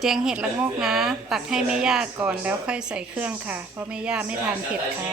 แจงเห็ดละโงกนะ ตักให้แม่ย่าก่อนแล้วค่อยใส่เครื่องค่ะ เพราะแม่ย่าไม่ทานเผ็ดค่ะ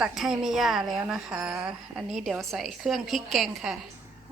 ตักให้แม่ย่าแล้วนะคะ อันนี้เดี๋ยวใส่เครื่องพริกแกงค่ะ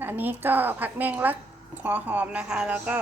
อันนี้ก็ผักแมงลักหัวหอมนะคะ แล้วก็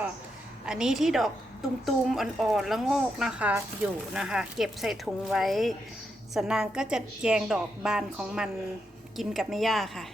อันนี้ที่ดอกตุมๆอ่อนๆแล้วโงกนะคะ อยู่นะคะ เก็บใส่ถุงไว้สวนนางก็จะแจงดอกบานของมันกินกับแม่ย่าค่ะ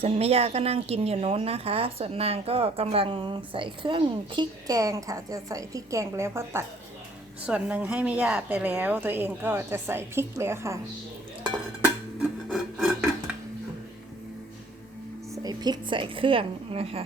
ส่วนแม่ย่าก็นั่งกินอยู่โน้นนะคะ ส่วนนางก็กำลังใส่เครื่องพริกแกงค่ะ จะใส่พริกแกงไปแล้วเพราะตัดส่วนหนึ่งให้แม่ย่าไปแล้ว ตัวเองก็จะใส่พริกแล้วค่ะ ใส่พริกใส่เครื่องนะคะ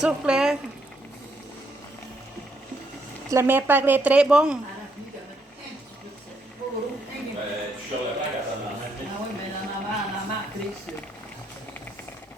สุกแล้วละเมปากเลเตรบง Ah oui, mais la maman, la maman cresce.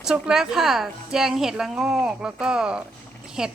สุกแล้วค่ะแจงเห็ดละโงกแล้วก็เห็ด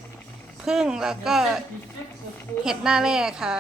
พึ่งแล้วก็เห็ดหน้าแร่ค่ะ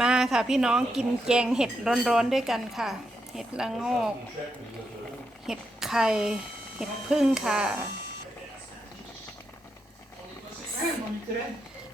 มาค่ะพี่น้องกินแกงเห็ดร้อนๆด้วยกันค่ะ เห็ดละโงกเห็ดไข่ เห็ดพึ่งค่ะ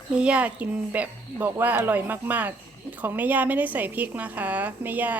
แม่ย่ากินแบบบอกว่าอร่อยมากๆ ของแม่ย่าไม่ได้ใส่พริกนะคะ แม่ย่า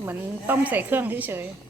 เหมือนต้มใส่เครื่องเฉยๆ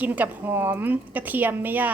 กินกับหอมกระเทียมไม่ย่า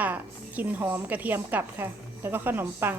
กินหอมกระเทียมกับค่ะ แล้วก็ขนมปัง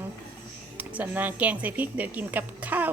ส่วนนางแกงใส่พริก เดี๋ยวกินกับข้าว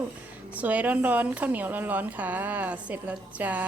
สวยร้อนๆข้าวเหนียวร้อนๆค่ะ เสร็จแล้วจ้า